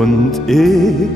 und ich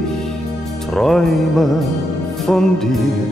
träume von dir.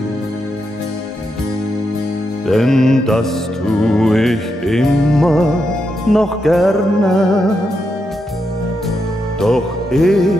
Denn das tu ich immer noch gerne, doch ich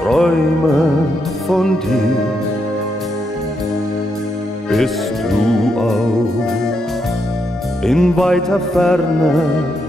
träume von dir. Bist du auch in weiter Ferne?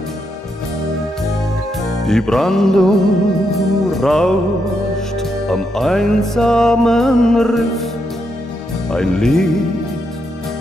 Die Brandung rauscht am einsamen Riff, ein Lied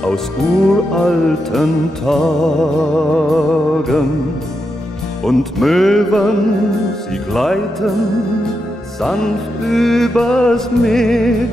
aus uralten Tagen. Und Möwen, sie gleiten sanft übers Meer,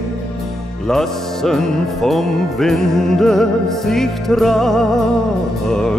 lassen vom Winde sich tragen.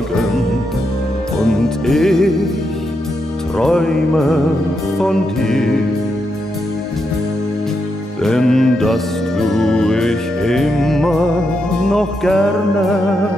Träume von dir, denn das tu ich immer noch gerne,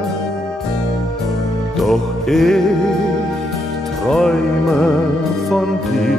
doch ich träume von dir.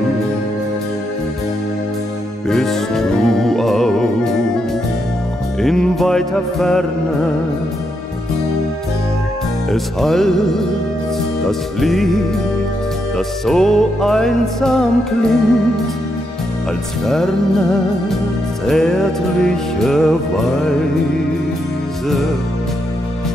Bist du auch in weiter Ferne? Es hallt das Lied das so einsam klingt, als ferne, zärtliche Weise,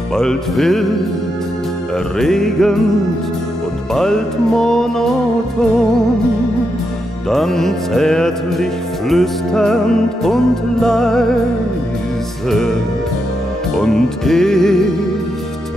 bald wild, erregend und bald monoton, dann zärtlich flüsternd und leise, und ich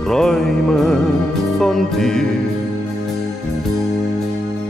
träume von dir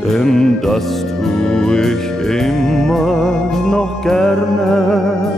denn das tu ich immer noch gerne.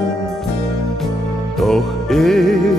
Doch ich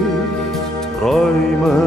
träume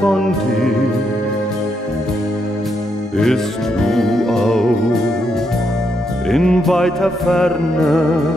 von dir, bist du auch in weiter Ferne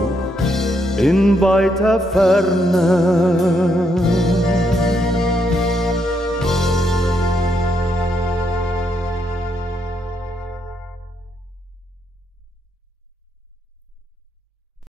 in weiter Ferne.